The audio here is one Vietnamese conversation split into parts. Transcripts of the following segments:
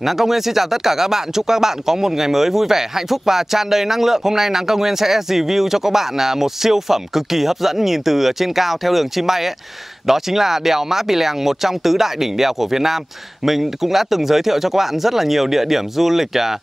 Nắng Cao Nguyên xin chào tất cả các bạn. Chúc các bạn có một ngày mới vui vẻ, hạnh phúc và tràn đầy năng lượng. Hôm nay Nắng Cao Nguyên sẽ review cho các bạn à, một siêu phẩm cực kỳ hấp dẫn nhìn từ trên cao theo đường chim bay ấy. Đó chính là đèo Mã Pì Lèng, một trong tứ đại đỉnh đèo của Việt Nam. Mình cũng đã từng giới thiệu cho các bạn rất là nhiều địa điểm du lịch à,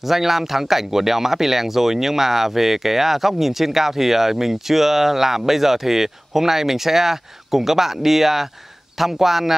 danh lam thắng cảnh của đèo Mã Pì Lèng rồi. Nhưng mà về cái à, góc nhìn trên cao thì mình chưa làm. Bây giờ thì hôm nay mình sẽ cùng các bạn đi tham quan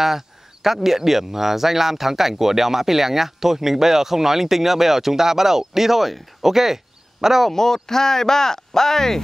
các địa điểm à, danh lam thắng cảnh của đèo Mã Pì Lèng nhá. Thôi mình bây giờ không nói linh tinh nữa, bây giờ chúng ta bắt đầu đi thôi. Ok, bắt đầu 1 2 3 bay.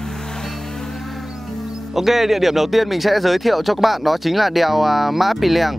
Ok, địa điểm đầu tiên mình sẽ giới thiệu cho các bạn đó chính là đèo à, Mã Pì Lèng.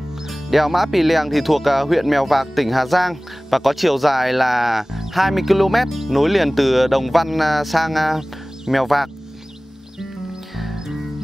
Đèo Mã Pì Lèng thì thuộc à, huyện Mèo Vạc, tỉnh Hà Giang và có chiều dài là 20 km nối liền từ Đồng Văn sang Mèo Vạc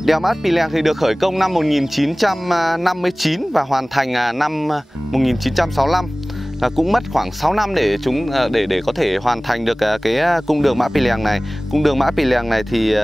Đèo Mát Pì Lèng thì được khởi công năm 1959 và hoàn thành à, năm 1965 là cũng mất khoảng 6 năm để chúng à, để để có thể hoàn thành được à, cái cung đường Mã Pì Lèng này. Cung đường Mã Pì Lèng này thì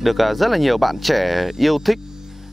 được rất là nhiều bạn trẻ yêu thích.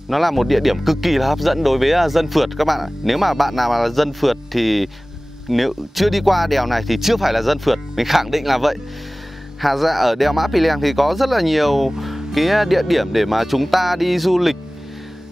Nó là một địa điểm cực kỳ là hấp dẫn đối với dân phượt các bạn ạ. Nếu mà bạn nào là dân phượt thì nếu chưa đi qua đèo này thì chưa phải là dân phượt, mình khẳng định là vậy. Hà ra ở đèo Mã Pì Lèng thì có rất là nhiều cái địa điểm để mà chúng ta đi du lịch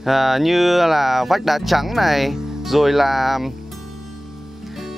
à, như là vách đá trắng này rồi là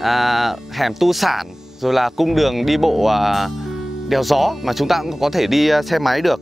à, hẻm tu sản rồi là cung đường đi bộ à, đèo gió mà chúng ta cũng có thể đi à, xe máy được.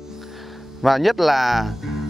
Và nhất là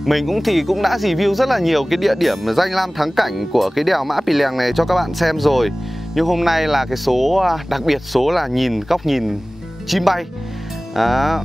mình cũng thì cũng đã review rất là nhiều cái địa điểm danh lam thắng cảnh của cái đèo Mã Pì Lèng này cho các bạn xem rồi. Nhưng hôm nay là cái số à, đặc biệt số là nhìn góc nhìn chim bay. Đó.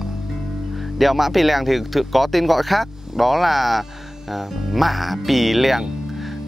Đèo Mã Pì Lèng thì có tên gọi khác, đó là à, Mã Pì Lèng.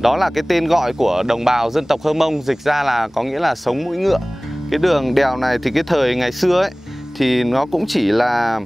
Đó là cái tên gọi của đồng bào dân tộc Hơ Mông, dịch ra là có nghĩa là sống mũi ngựa. Cái đường đèo này thì cái thời ngày xưa ấy, thì nó cũng chỉ là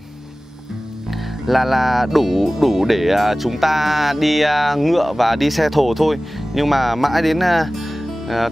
là là đủ đủ để à, chúng ta đi à, ngựa và đi xe thồ thôi. Nhưng mà mãi đến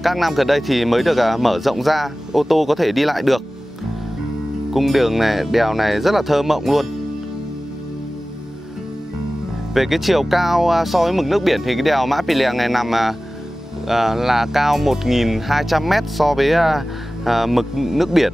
các năm gần đây thì mới được mở rộng ra, ô tô có thể đi lại được. Cung đường này, đèo này rất là thơ mộng luôn về cái chiều cao à, so với mực nước biển thì cái đèo Mã Pì Lèng này nằm à, à, là cao 1.200m so với mực nước biển.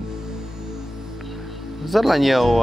Rất là nhiều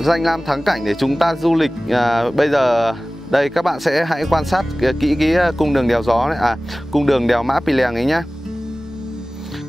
danh lam thắng cảnh để chúng ta du lịch Bây giờ. Đây, các bạn sẽ hãy quan sát kỹ cái cung đường đèo gió này À cung đường đèo Mã Pì Lèng ấy nhá.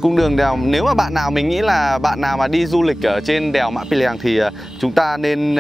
Cung đường đèo, nếu mà bạn nào mình nghĩ là bạn nào mà đi du lịch ở trên đèo Mã Pì Lèng thì chúng ta nên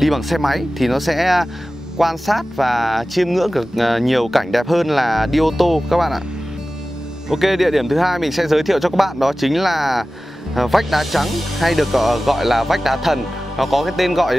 đi bằng xe máy thì nó sẽ quan sát và chiêm ngưỡng được ờ, nhiều cảnh đẹp hơn là đi ô tô, các bạn ạ. Ok, địa điểm thứ hai mình sẽ giới thiệu cho các bạn đó chính là ờ, vách đá trắng hay được ờ, gọi là vách đá thần. Nó có cái tên gọi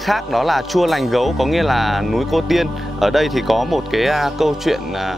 khác đó là chua lành gấu, có nghĩa là núi cô tiên. Ở đây thì có một cái câu chuyện à,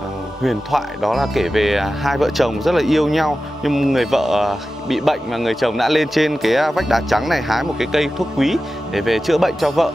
Ờ, huyền thoại đó là kể về à, hai vợ chồng rất là yêu nhau, nhưng người vợ à, bị bệnh và người chồng đã lên trên cái à, vách đá trắng này hái một cái cây thuốc quý để về chữa bệnh cho vợ.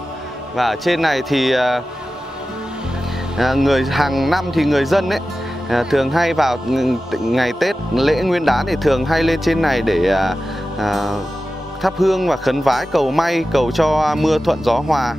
Và ở trên này thì người, hàng năm thì người dân ấy thường hay vào ừ, ngày Tết, lễ Nguyên đán thì thường hay lên trên này để thắp hương và khấn vái, cầu may, cầu cho mưa thuận gió hòa.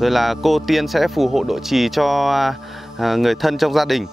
Rồi là cô tiên sẽ phù hộ độ trì cho người thân trong gia đình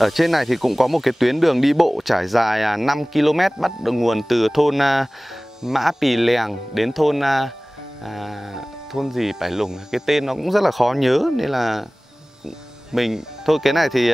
ở trên này thì cũng có một cái tuyến đường đi bộ trải dài à, 5 km bắt đầu nguồn từ thôn à, Mã Pì Lèng đến thôn à, à thôn gì Bảy Lùng cái tên nó cũng rất là khó nhớ nên là mình thôi cái này thì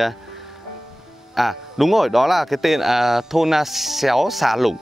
à, đúng rồi đó là cái tên à, thôn à, Xéo Xà Lủng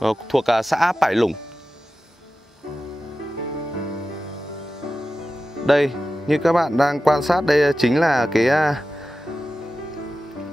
ờ, thuộc à, xã Bảy Lùng. Đây như các bạn đang quan sát đây chính là cái à,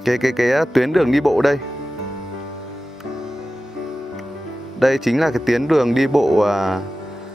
cái cái cái tuyến đường đi bộ đây. Đây chính là cái tuyến đường đi bộ à,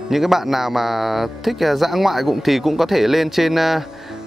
những cái bạn nào mà thích à, dã ngoại cũng thì cũng có thể lên trên à,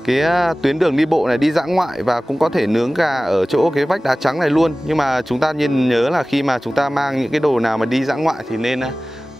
cái à, tuyến đường đi bộ này đi dã ngoại và cũng có thể nướng gà ở chỗ cái vách đá trắng này luôn. Nhưng mà chúng ta nhìn nhớ là khi mà chúng ta mang những cái đồ nào mà đi dã ngoại thì nên à,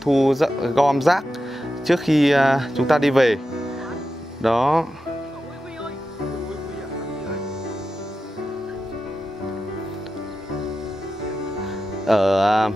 thu gom rác trước khi à, chúng ta đi về. Đó. Ở à,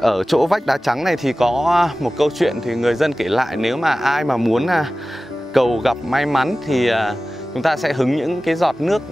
ở chỗ vách đá trắng này thì có một câu chuyện thì người dân kể lại. Nếu mà ai mà muốn à, cầu gặp may mắn thì à, chúng ta sẽ hứng những cái giọt nước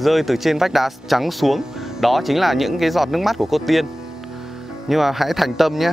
rơi từ trên vách đá trắng xuống. Đó chính là những cái giọt nước mắt của cô tiên. Nhưng mà hãy thành tâm nhé.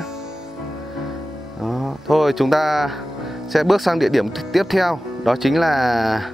Đó. thôi chúng ta sẽ bước sang địa điểm tiếp theo. Đó chính là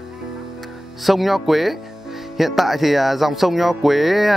sông Nho Quế. Hiện tại thì dòng sông Nho Quế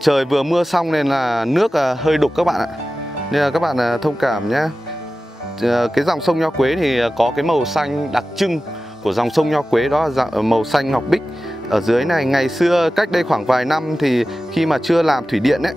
trời vừa mưa xong nên là nước à, hơi đục các bạn ạ. Nên là các bạn à, thông cảm nhé. Ờ, cái dòng sông Nho Quế thì à, có cái màu xanh đặc trưng của dòng sông Nho Quế đó là màu xanh ngọc bích. Ở dưới này, ngày xưa, cách đây khoảng vài năm thì khi mà chưa làm thủy điện ấy,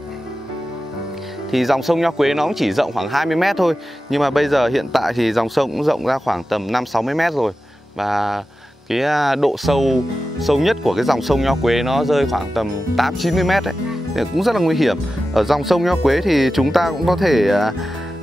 thì dòng sông Nho Quế nó cũng chỉ rộng khoảng 20 mét thôi. Nhưng mà bây giờ hiện tại thì dòng sông cũng rộng ra khoảng tầm 5 60 mét rồi. Và cái độ sâu sâu nhất của cái dòng sông Nho Quế nó rơi khoảng tầm 8 90 mét đấy cũng rất là nguy hiểm. Ở dòng sông Nho Quế thì chúng ta cũng có thể à,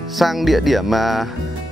sang địa điểm à,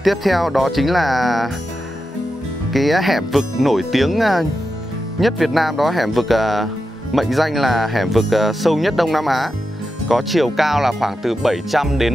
tiếp theo đó chính là cái hẻm vực nổi tiếng à, nhất Việt Nam đó hẻm vực mệnh danh là hẻm vực sâu nhất Đông Nam Á. Có chiều cao là khoảng từ 700 đến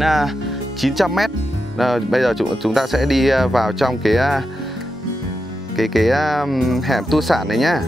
900 mét. À, bây giờ chúng chúng ta sẽ đi vào trong cái cái cái hẻm tu sản này nhá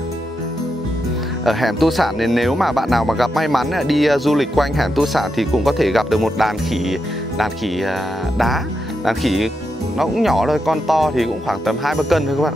ở hẻm tu sản thì nếu mà bạn nào mà gặp may mắn ờ, đi ờ, du lịch quanh hẻm tu sản thì cũng có thể gặp được một đàn khỉ đàn khỉ đá. Đàn khỉ nó cũng nhỏ thôi con to thì cũng khoảng tầm hai ba cân thôi các bạn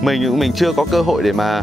mình mình chưa có cơ hội để mà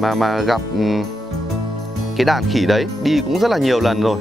mà mà gặp ừ, cái đàn khỉ đấy. Đi cũng rất là nhiều lần rồi.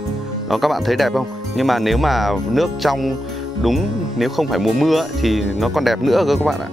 Đó các bạn thấy đẹp không? Nhưng mà nếu mà nước trong đúng nếu không phải mùa mưa ấy, thì nó còn đẹp nữa cơ các bạn ạ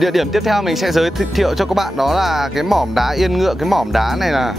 địa điểm tiếp theo mình sẽ giới thiệu cho các bạn đó là cái mỏm đá yên ngựa, cái mỏm đá này là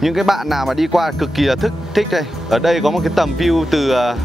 những cái bạn nào mà đi qua cực kỳ là thích thích đây. Ở đây có một cái tầm view từ ờ,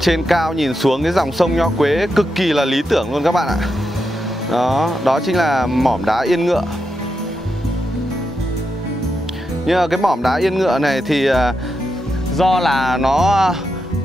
trên cao nhìn xuống cái dòng sông nho quế, cực kỳ là lý tưởng luôn các bạn ạ. Đó đó chính là mỏm đá yên ngựa. Nhưng mà cái mỏm đá yên ngựa này thì ờ, do là nó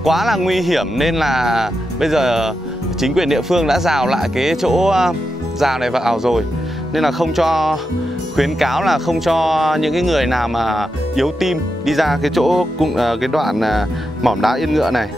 quá là nguy hiểm nên là bây giờ chính quyền địa phương đã rào lại cái chỗ ờ, uh, này vào rồi. Nên là không cho khuyến cáo là không cho những cái người nào mà yếu tim đi ra cái chỗ cũng ờ, cái đoạn ờ, mỏm đá yên ngựa này.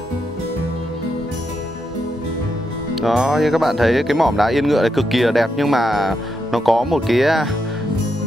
Đó như các bạn thấy cái mỏm đá yên ngựa này cực kỳ là đẹp nhưng mà nó có một cái ờ,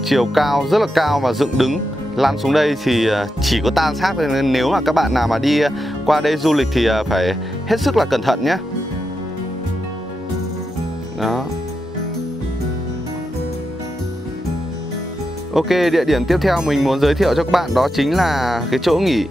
chiều cao rất là cao và dựng đứng lăn xuống đây thì chỉ có tan xác nên nếu mà các bạn nào mà đi qua đây du lịch thì phải hết sức là cẩn thận nhé. Ok, địa điểm tiếp theo mình muốn giới thiệu cho các bạn đó chính là cái chỗ nghỉ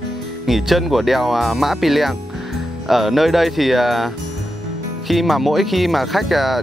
nghỉ chân của đèo à, Mã Pì Lèng. Ở nơi đây thì à, khi mà mỗi khi mà khách à,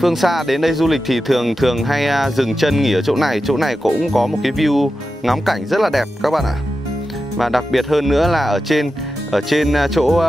phương xa đến đây du lịch thì thường thường hay dừng chân nghỉ ở chỗ này. Chỗ này cũng có một cái view ngắm cảnh rất là đẹp các bạn ạ. Và đặc biệt hơn nữa là ở trên ở trên chỗ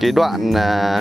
cái đoạn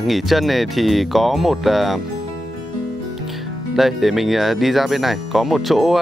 nghỉ chân này thì có một đây để mình đi ra bên này có một chỗ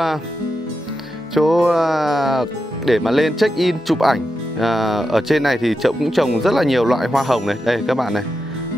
chỗ à, để mà lên check in chụp ảnh à, ở trên này thì chậu cũng trồng rất là nhiều loại hoa hồng này. Đây các bạn này.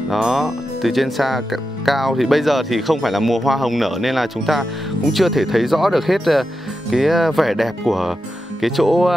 Đó từ trên xa cao thì bây giờ thì không phải là mùa hoa hồng nở nên là chúng ta cũng chưa thể thấy rõ được hết à, cái à, vẻ đẹp của cái chỗ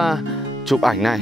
chụp ảnh này.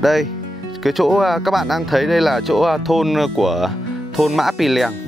Đây cái chỗ các bạn đang thấy đây là chỗ thôn của thôn Mã Pì Lèng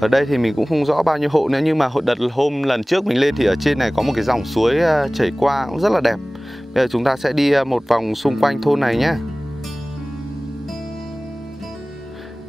ở đây thì mình cũng không rõ bao nhiêu hộ nữa, nhưng mà đợt hôm lần trước mình lên thì ở trên này có một cái dòng suối ờ, chảy qua cũng rất là đẹp. Bây giờ chúng ta sẽ đi ờ, một vòng xung quanh thôn này nhé.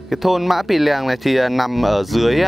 Cái thôn mã pì lèng này thì ờ, nằm ở dưới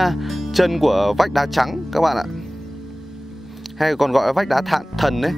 chân của vách đá trắng, các bạn ạ. Hay còn gọi là vách đá thạn thần đấy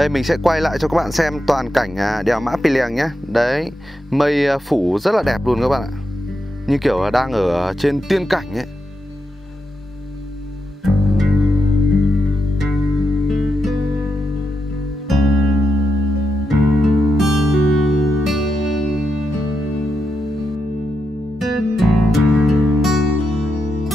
Đây mình sẽ quay lại cho các bạn xem toàn cảnh à, đèo Mã Pì Lèng nhé. Đấy, mây à, phủ rất là đẹp luôn các bạn ạ. Như kiểu đang ở trên tiên cảnh ấy.